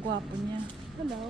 Ang gwapo niya. Hello.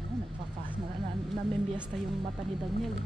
Ah, nagpapa, na, na, namimbiesta yung mata ni Daniel. eh.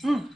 Hmm.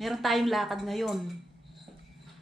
Meron tayong lakad ngayon.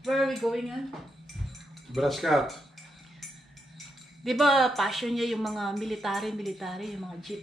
Where are we going on? Brascat. Di ba passion niya yung mga military-military, yung mga jeep?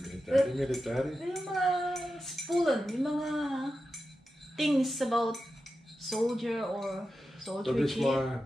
Military, military. Yung mga spulen, yung mga things about soldier or soldier Dat is jeep. my,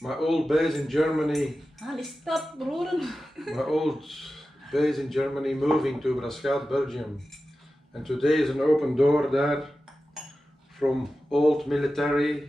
my old base in Germany. Ah, stop, broeren. My old base in Germany moving to Brascat, Belgium. And today is an open door there from old military.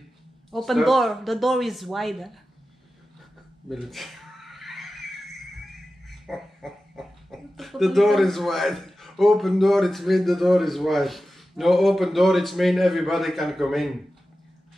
Open Stop. door. The door is wide. ah. military. The door is wide. Open door, it's mean the door is wide. No open door, it's mean everybody can come in.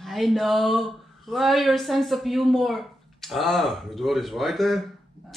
I know. Where your sense of humor? Ah, the door is wide eh?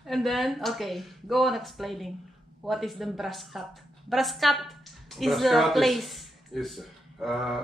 And then, okay, go on explaining. What is the Brasschaat? Brasschaat is Brasschaat a is- place. Is uh,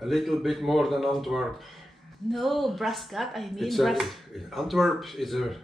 a little bit more than Antwerp. No, Brasschaat, I mean It's a, Antwerp is a.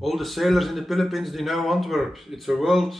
All the sailors in the Philippines they know Antwerp. It's a world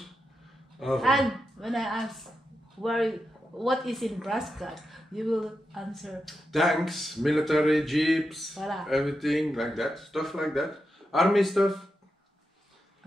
of. And when I ask where what is in Brasschaat, you will answer tanks, military jeeps, Voilà. everything like that, stuff like that, army stuff.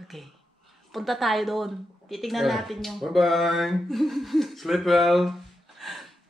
Okay. Punta tayo doon. Titignan Yeah. natin yung Bye bye. Sleep well.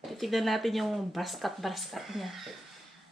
titignan natin yung Brasschaat Brasschaat niya.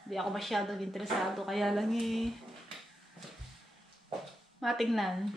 Hindi ako masyadong interesado kaya lang eh matingnan.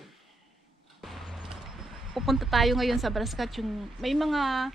Pupunta tayo ngayon sa Braskat yung may mga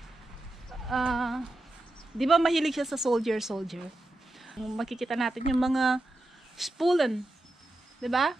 ah 'di ba mahilig siya sa soldier soldier. Makikita natin yung mga spulen. 'Di ba?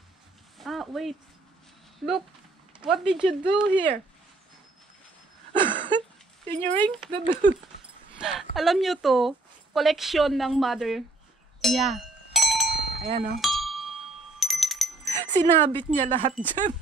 Ah, wait. Look, what did you do here? Can you ring the? Alam nyo to, collection ng mother niya. Ayan o. Sinabit niya lahat dyan.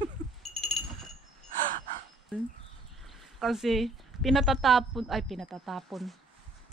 Kasi, pinatatapon, ay pinatatapon.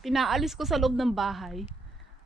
Pinaalis ko sa loob ng bahay.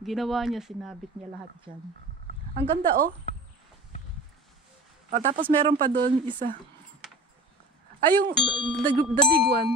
Ginawa niya, sinabit niya lahat dyan. Ang ganda oh. O, tapos meron pa doon isa. Ay, yung the, the big one.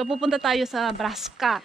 So pupunta tayo sa Brascat.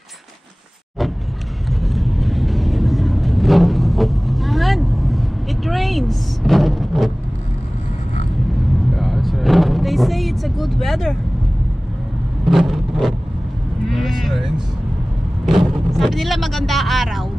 Han, it rains. Yeah, it's They say it's a good weather. it rains. Sabi nila maganda araw.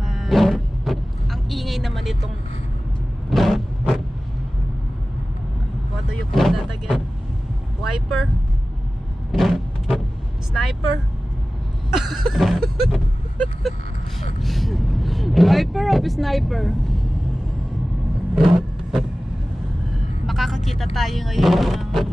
Ah, ang ingay naman itong What do you call that again? Wiper? Sniper? Wiper of sniper? Makakakita tayo ngayon ng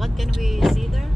What can we see there?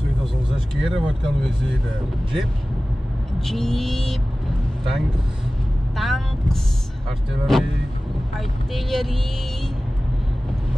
Zie dat al zes keren. Wat kan we zien? Uh, jeep, Jeep, tank, tanks, artillery, artillery,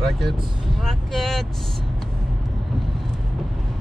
rockets. rockets.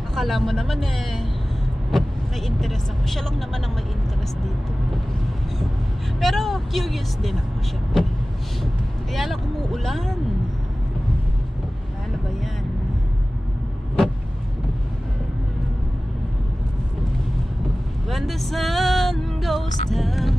Akala mo naman eh, may interest ako. Siya lang naman ang may interest dito. Pero curious din ako, syempre. Kaya lang umuulan. Ano ba yan? When the sun goes down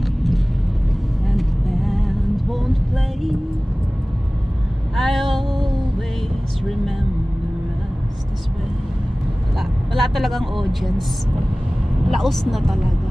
and the band won't play I always remember us this way. Wala, wala talagang audience. Laos na talaga.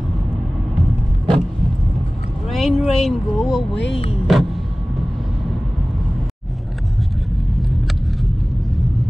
Rain, rain, go away.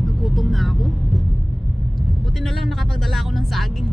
Nagutom na ako. Buti na lang nakapagdala ako ng saging.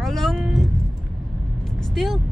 How long? Still,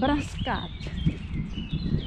Brascat.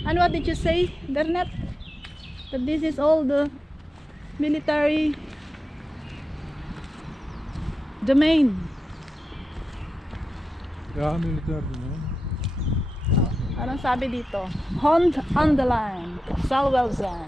And what did you say, Bernat? That this is all the military domain. Ja, militair domein. Anong sabi dito? Hond on the line. Salwelzan.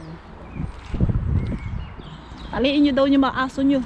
Aliin nyo daw yung mga aso nyo.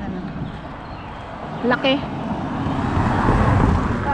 Ano? Laki.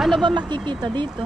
Ano ba makikita dito?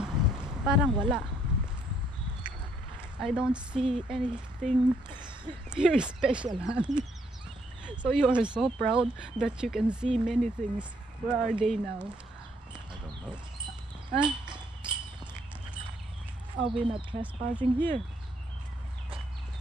Parang wala. I don't see anything here special. So you are so proud that you can see many things. Where are they now? I don't know. Huh? Are we not trespassing here?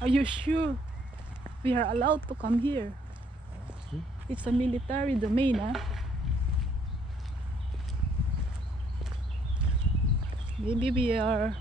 Are you sure we are allowed to come here? Hmm? It's a military domain, huh? Maybe we are.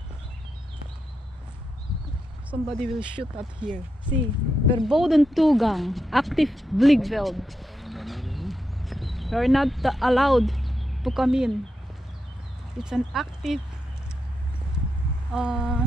Somebody will shoot at here. See, verboden toegang, active vliegveld. Are not allowed to come in. It's an active. Uh,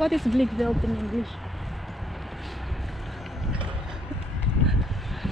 what is vliegveld in English?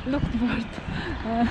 Luchtvaart. Uh,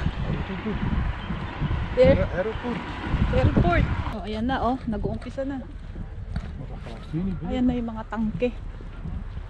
air, Airport. airport. Oh, ayan na, oh. Nag-uumpisa na. Ayan na yung mga tangke.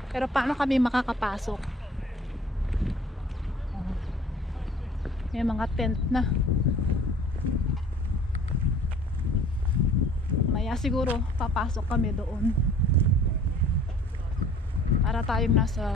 Pero paano kami makakapasok? May mga tent na. Maya siguro papasok kami doon. Para tayong nasa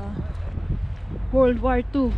World War II.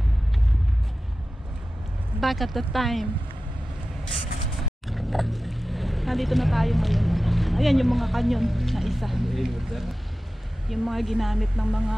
Back at the time. Nandito na tayo ngayon. Ayan yung mga kanyon na isa yung mga ginamit ng mga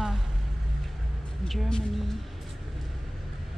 Germany.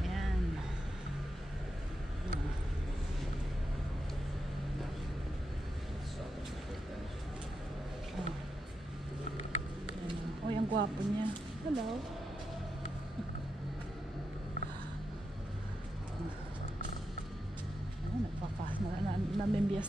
Ayan. Oh. Uy, ang gwapo niya. Hello.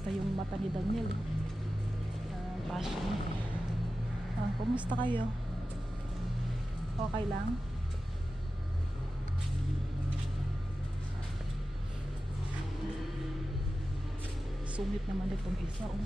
Namimbiesta yung mata ni Daniel. Uh, passion. Ah, kumusta kayo? Okay lang? Sungit naman itong isa, oh.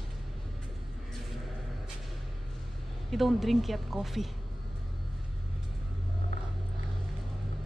You don't drink yet coffee.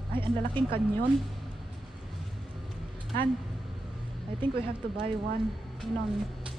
Ay, ang lalaking kanyon. And I think we have to buy one, you know,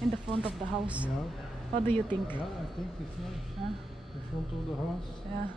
in the front of the house. Ja, What do you think? ja, I think it's nice. Huh? The front of the house. Yeah.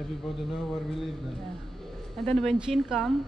Everybody know where we live then. Yeah. And then when Jean come,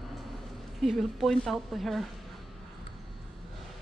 he will point out to her.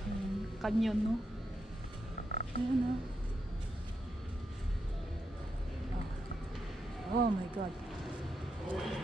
Hmm, canyon, no? Ayan, no? Oh. oh my God.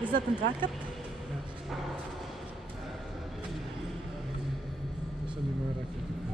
Is that a racket? Zo niet meer rekken.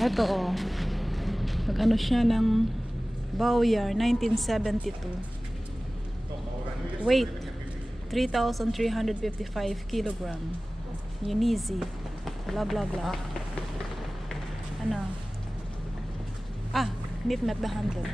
Ito, oh. Nag-ano siya ng Bowyer, 1972. Weight, 3,355 kilogram. Unizi. Blah, blah, blah. Ano? Ah, knit met the handle.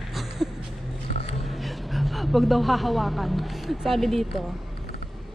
Huwag daw hahawakan. Sabi dito,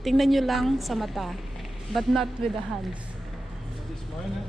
tingnan nyo lang sa mata, but not with the hands. Dat is mine, hè?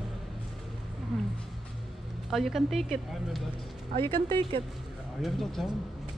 Oh, you can take it. I'm met dat. Oh, you can take it. Ja, je hebt dat, hè?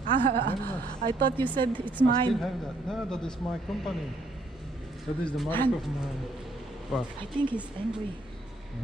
Ah, I thought you said it's I mine. still have that. No, that is my company. That is the mark And- of my... What? I think he's angry.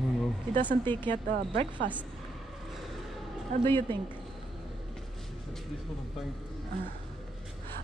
No, no. He doesn't take yet uh, breakfast. What do you think? This one I'm thank.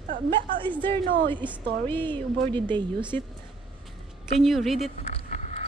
Uh, uh, is there no story? Where did they use it? Can you read it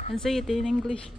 and say it in English?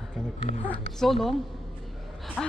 Dat kan ik niet hebben. So long. Ah.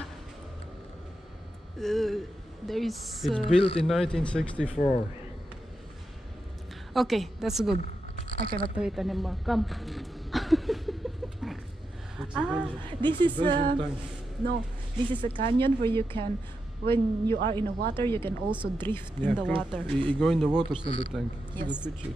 Uh, there is. It's uh, built in 1964. Okay, that's good. I cannot do it anymore. Come. Ah, this is uh, no. This is a canyon where you can when you are in the water, you can also drift in the water. You, you go in the water in the tank. See Yes. the picture?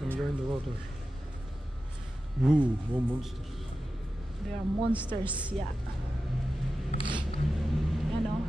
And go in the water. Ooh, one monster. There are monsters, yeah. You know.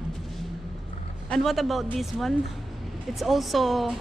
And what about this one? It's also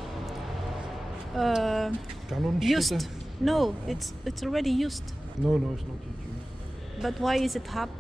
uh, Cannon used. No, it's it's already used. No, no, it's not yet used. But why is it hap?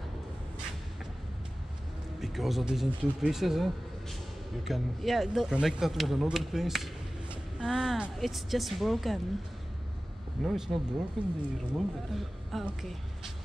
Because it is in two pieces, eh? You can Yeah, connect that with another piece. ah, it's just broken. No, it's not broken. They removed it. Ah, okay.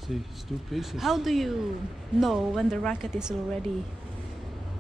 See, it's two pieces. How do you know when the racket is already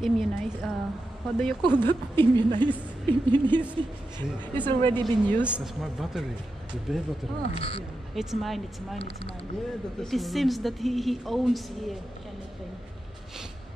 immunized? Uh, what do you call that? Immunized. Immunized. See, It's already been used. that's my battery. The bay battery. Oh, yeah. it's mine. It's mine. It's mine. Yeah, that is It seems that he, he owns here anything.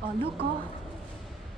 Oh look oh.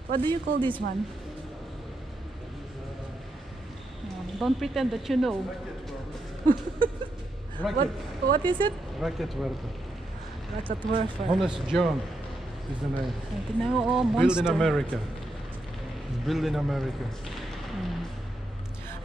What do you call this one? Oh, don't pretend that you know. What what is it? Racket werper. Racket. Honest John is the name. I know. Oh, monster. in America. It's built in America.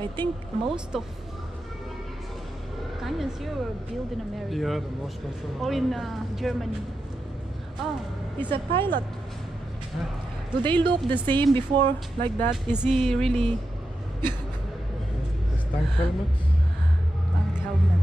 I think most of canyons here were built in America Yeah, the most or in uh, Germany. Oh, he's a pilot. Do they look the same before like that? Is he really This tank helmet. tank helmet?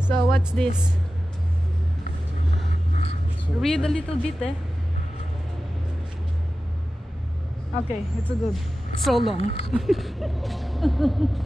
So what's this? Read a little bit, eh? Okay, it's a good. So long.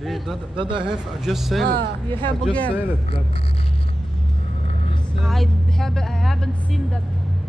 Hey, that, that I have, I just said Ah, it. you have I just again. said it. That. I it. haven't I haven't seen that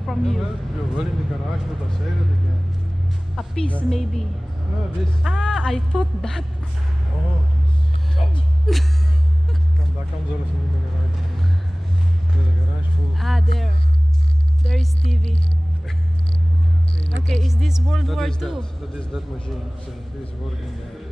from Yeah, you. You're well in the garage, but I said it again. A piece Yeah. maybe. No, this. Ah, I thought that. Oh. Kom, daar kan zelfs niet garage. Er garage vol. Ah, there. There is TV. Okay, is this World Dat War is II? dat. Dat is that machine. So it is working there.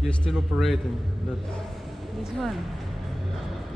You're still operating that. This one.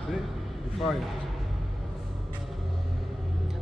See?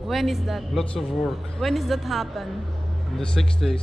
When is that? Lots of work. When is that happen? In the 60s.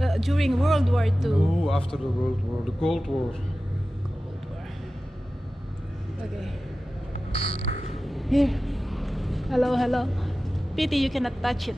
Uh, during World War II. No, after the World War, the Cold War. Cold War. Okay. Here. Hello, hello. Pity you cannot touch it.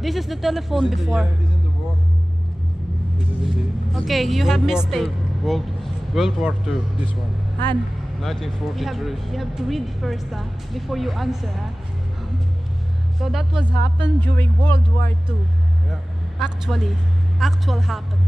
This is the telephone is in the- before. yeah, it is in the war. This is in the. Okay, you have World War mistake. World, World War II, this one. Han, you have, you have to read first ah, before you answer. ah. So that was happened during World War II. Yeah. Actually, actual happened.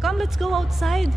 Come, let's go outside.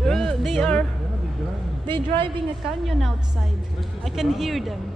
Uh, they they're- Yeah, they're driving. they driving a canyon outside. I can hear them.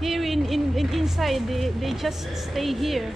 Here in, in, in inside, they, they just stay here,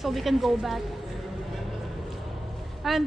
so we can go back. And I don't see my camera. My camera, I don't see you. Uh,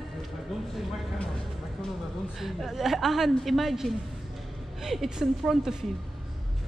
Ahan, imagine, it's in front of you,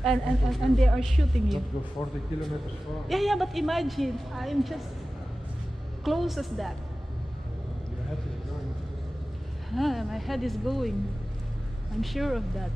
and and, and, and they are shooting you. Go 40 kilometers far. Yeah, yeah, but imagine, I am just close as that. Your head is going. Ah, my head is going. I'm sure of that.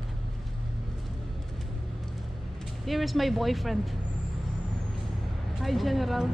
Here is my boyfriend. Hi, General.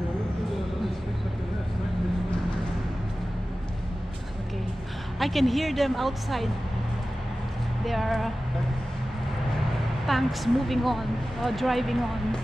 Okay. I can hear them outside. There are tanks moving on or driving on.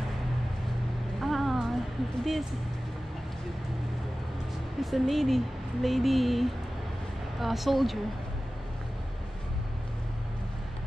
Ah, this is a lady, lady uh, soldier.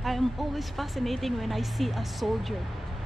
I am always fascinating when I see a soldier,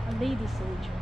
a lady soldier.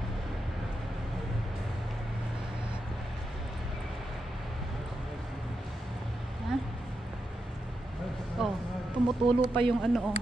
Tumutulo pa yung ano oh.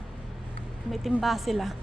May timba sila.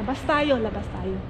Labas tayo, labas tayo.